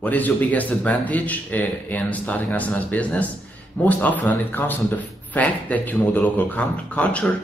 what is your biggest advantage uh, in starting an SMS business? Most often it comes from the fact that you know the local culture,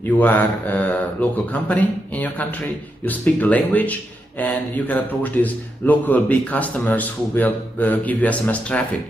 you are a local company in your country, you speak the language, and you can approach these local big customers who will give you SMS traffic.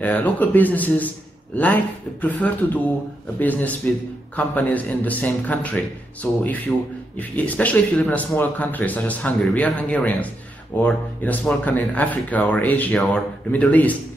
Uh, local businesses like prefer to do a business with companies in the same country. So if you, if, especially if you live in a smaller country such as Hungary, we are Hungarians, or in a small country in Africa or Asia or the Middle East,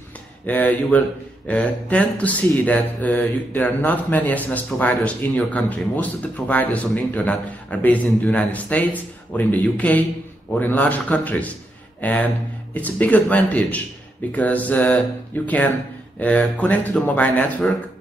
uh, you will uh, tend to see that uh, you, there are not many SMS providers in your country. Most of the providers on the internet are based in the United States or in the UK or in larger countries. And it's a big advantage because uh, you can uh, connect to the mobile network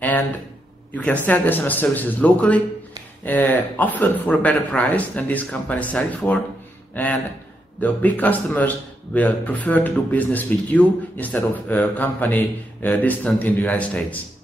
and you can sell the SMS services locally, uh, often for a better price than these companies sell it for. And the big customers will prefer to do business with you instead of a company uh, distant in the United States.